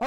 એ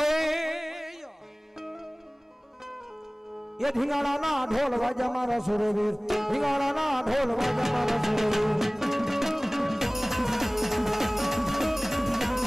ધીંગાણાના ઢોલ વાજા મારા સુરવીર ધીંગાણાના ઢોલ વાજા મારા સુરવીર.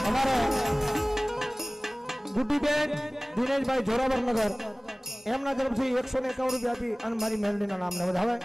અમારે ગુડીબેન દિનેશભાઈ જોરાવરનગર, એમના તરફથી એકસો ને એકાવન રૂપિયા આપી અને મારી મેલડીના નામને વધાવે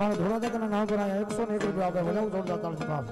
અમારા ધોળાદેકરના નામ પર અહીંયા એકસો ને એક રૂપિયા આપે વધારે જોરદાર તાળ છે બાપ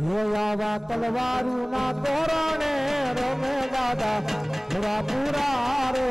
હે આવા તલવારું ના તોરણે રમે દાદા પૂરા પૂરા રે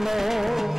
લો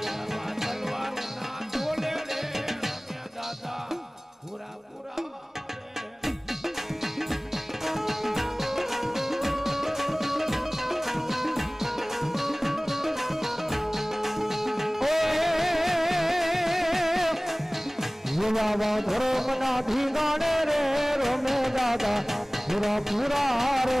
યુવા ધર્મના ધીંગાણે રે રમે દાદા પૂરા પૂરા રે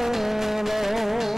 લો.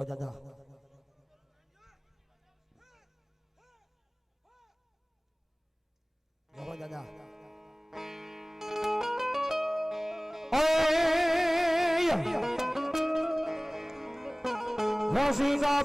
કરો દાદા. જવો દાદા. મોસી કા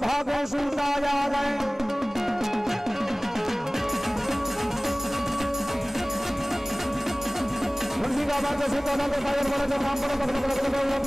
बाबा नाम बड़ा बड़ा बड़ा बड़ा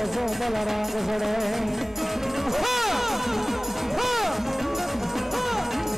कसो बलराम सड़े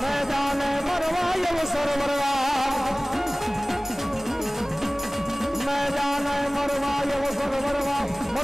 मैदान मरवायो सरवरवा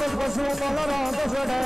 મર પશુ બલ રાગ સડે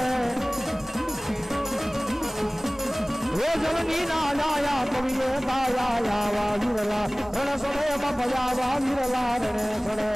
હે જલની ના જાયા કવિએ ગાયા યાવા વિરલા રણ સડે બપજાવા વિરલા રણે સડે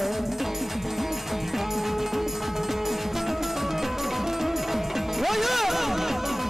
ઓય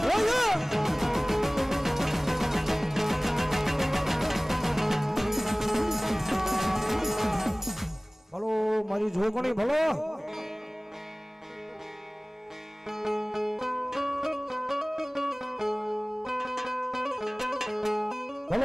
ઓય ભલો, મારી જોગણી ભલો.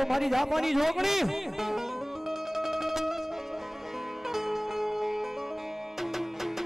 મારી જામાની જોગણી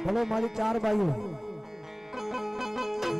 ભલો મારી ચાર બાઈઓ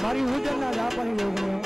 મારી ઉજન ના જાપાની જોગણી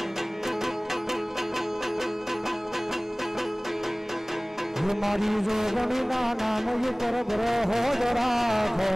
મારી જોગણી ના નામ ઉપર ગ્રહો રાખો.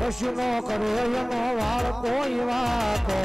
કશું નો કરો એનો વાળ કોઈ વાતો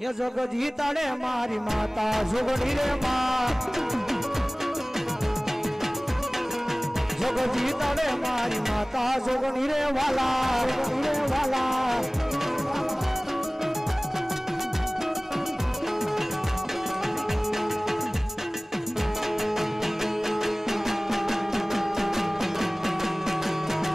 હે જગજી તાણે મારી માતા જોગણી રે માં. જગજી તાણે મારી માતા જોગણી રે વાલા જોગણી રે વાલા.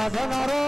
સાધનારો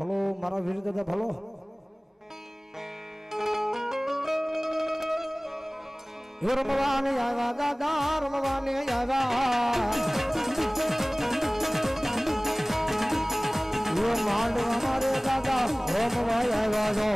ભલો મારા વીર દાદા ભલો. રમવાને આવ્યા દાદા રમવાને આવ્યા. માંડવા મારે દાદા રમવા આવ્યા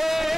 ઓય,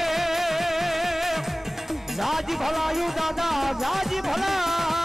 જાજી ભલાયું દાદા જાજી ભલાયું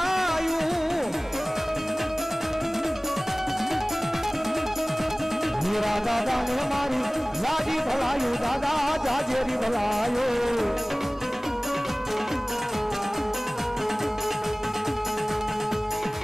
દાદા ને મારી જાજી ભલાયું દાદા જાજેરી ભલાયો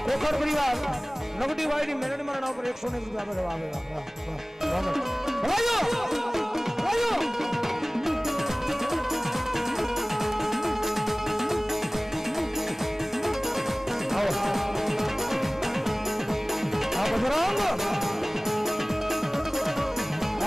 કોકર પરિવાર નગટી વાયડી મેરડ મારા ઉપર પર એકસો ને રૂપિયા આપે આવે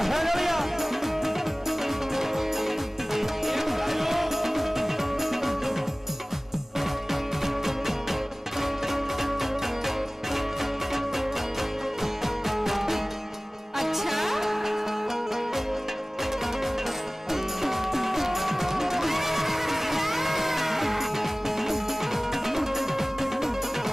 好漂亮！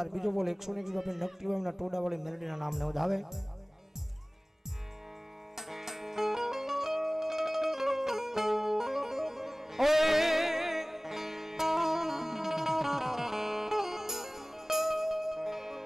બાર બીજો બોલ એકસો ને એકસો બાપે નકટી વાવના ટોડાવાળી મેલડીના નામને વધાવે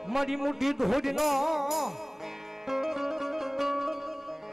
મારી મોટી ધોડીનો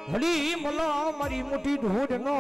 હળી મલા મારી મોટી ધોડનો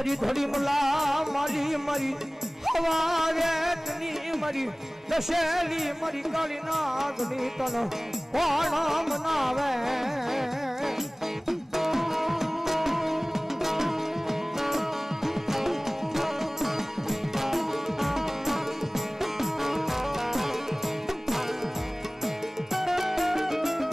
मरी थोड़ी मुला, मरी मरी, हवा वेतनी मरी, दशहरी मरी, काली नागनी तन पाणा मनावे?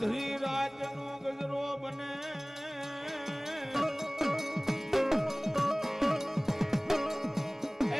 મનાવે રાજ નો ગજરો બને.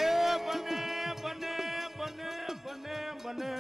એ બને બને બને બને બને.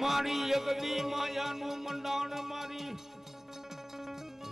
મારી એકદી માયાનું મંડાણ મારી.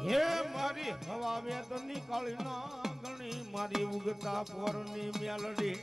હે મારી હવા વેદની કાળી ગણી મારી ઉગતા પોરની મેલડી.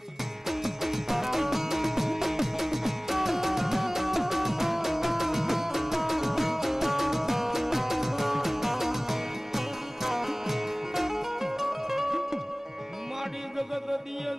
મારી જગત દિય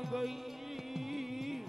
પણ ક્યાં ગઈ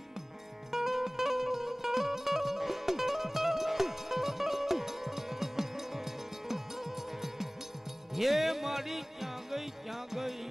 હે મારી ક્યાં ગઈ ક્યાં ગઈ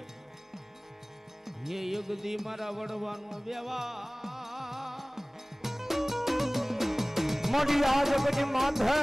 હે યુગદી મારા વડવાનો વ્યવહાર મારી આજ બધી માથે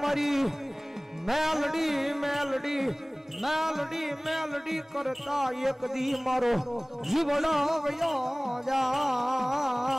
મારી મેલડી મેલડી મેલડી મેલડી કરતા એક દી મારો જીવડો વયો જાય.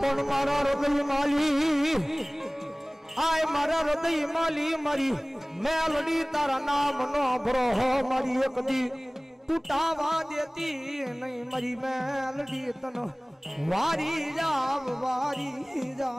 પણ મારા હૃદય માલી, આય મારા હૃદય માલી મારી મેલડી તારા નામ નો ભરો મારી એક દી टूटावा देती नहीं मरी मैल तनो वारी जाव, वारी जा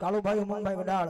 कालू भाई उमंग भाई वडाल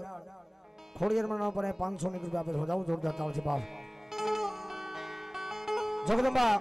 ખોડિયારમાં નામ પર પાંચસો ની રૂપિયા આપે વધાવું જોરદાર તાળ છે બાપ જગદંબા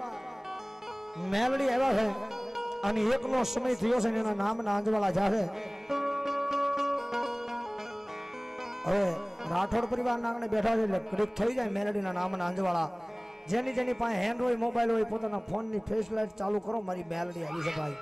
મેલડી આવ્યા છે અને એકનો સમય થયો છે ને એના નામ ના અંજવાળા જાહે હવે રાઠોડ પરિવારના આંગણે બેઠા છે એટલે ક્લિક થઈ જાય મેલડીના નામના અંજવાળા જેની જેની પાસે હેન્ડ હોય મોબાઈલ હોય પોતાના ફોનની ફેસ લાઇટ ચાલુ કરો મારી મેલડી આવી છે ભાઈ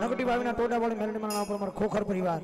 નગટી ભાવીના ટોટા વાળી મેલડીમાં નામ પર મારો ખોખર પરિવાર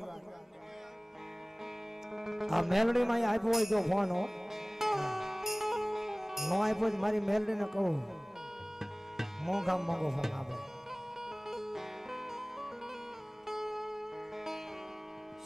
આ મેલડી માં આપ્યો હોય તો ફોન. હો નો આપ્યો મારી મેલડી ને કહું મોંઘા મોંઘો ફોન આપે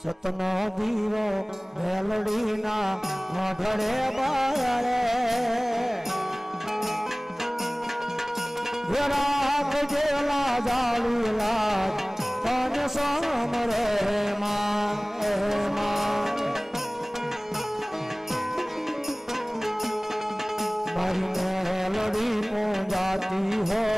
સતનો દીવો મેલડીના મોઢડે બાળે. રાખ જેલા જાળુલા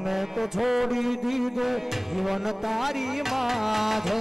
અમે તો છોડી દીધું. જીવન તારી માથે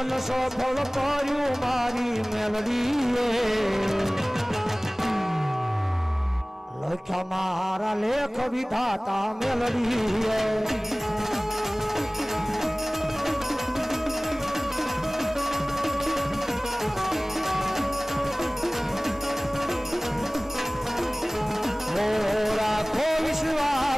જીવન સફળ કર્યું મારી મેલડીએ. લખ્યા મારા લેખ વિધાતા મેલડીએ.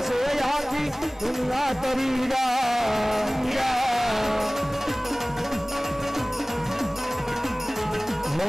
ભરોસે આખી દુનિયા તરી હો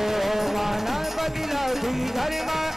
માના બદલાથી ઘરમાં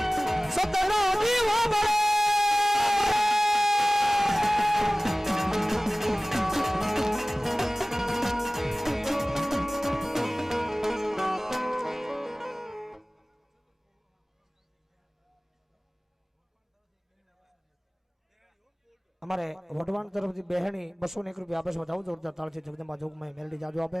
વઢવાણ તરફથી બહેણી બસો ને એક રૂપિયા આપે છે વધાવો જોરદાર તાળ છે જગદંબા જોગમાં મેલડી જાજો આપે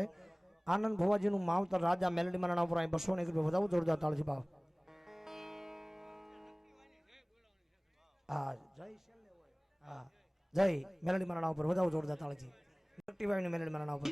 આનંદ ભુવાજીનું માવતર રાજા મેલડી મારા ઉપર અહીં બસો ને એક રૂપિયા વધાવો જોરદાર તાળ છે ભાવ હા જય છેલ્લે હોય. હા જય મેલડી મારા ઉપર વધાવો જોરદાર તાળ છે એક્ટિવાઈની મેલડી મારા ઉપર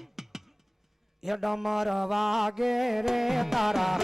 એ ડમર વાગે રે તારા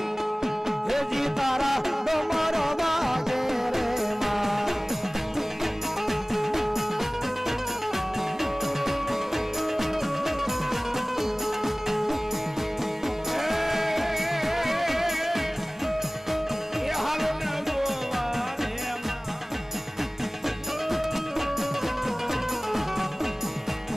હે જી તારા ડમર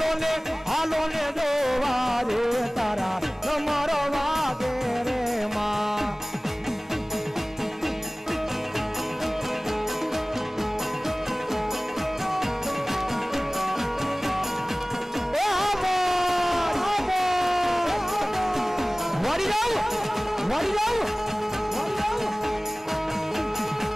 ভালো নে ভালো রে।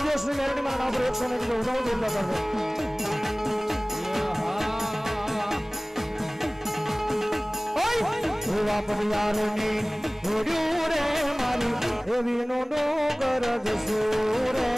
કામરૂ જોશની મેરડી મારા નામ પર એક ઉઠાવો જોરદાર કરજો એવા પડિયારોની હોડ્યું રે મારી એવી નો ડોંગર જશું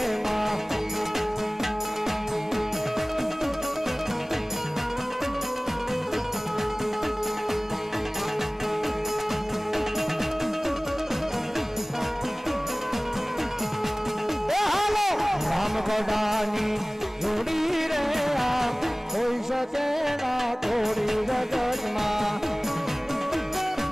રામ ગોડાની જોડી રે આ હોઈ શકે ના થોડી જગતમાં